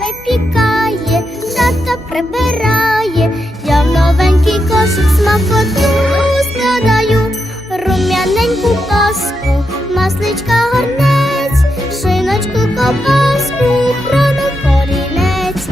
випікає, тато прибирає, я в новенький кошик смакоту складаю, рум'яненьку паску, масличка горнець, шиночку копаску, хрону корінець,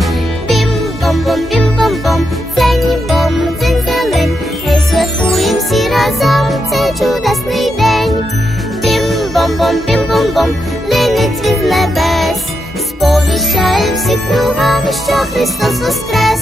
бім-бом-бом, бім-бом-бом, цені бом, дзень зелень, ми святкуємо всі разом, це чудесний день, бім-бом-бом, бім-бом-бом, линець від небе кругами, що Христос воскрес.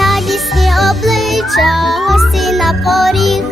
Радісні обличчя, гості на поріг,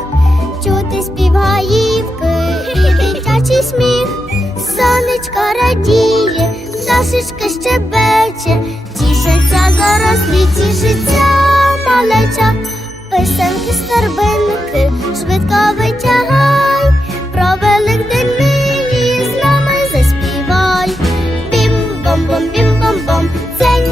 чути спів гаївки і дитячий сміх, сонечко радіє, пташечка щебече, тішиться дорослі, тішиться малеча, писанки старбинки, швидко витягай,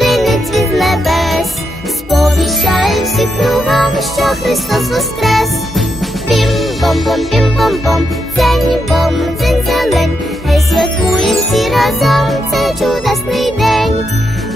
лине цвіт з небес, сповіщає всі кругами, що Христос воскрес. Бім-бом-бом, бім-бом-бом, дзень бом, дзень зелень, гей святкуєм всі разом цей чудесний день.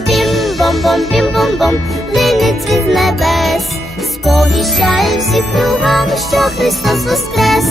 Бім-бом-бом, бім-бом-бом, лине цвіт з небес, сповіщає всі кругами, що Христос воскрес.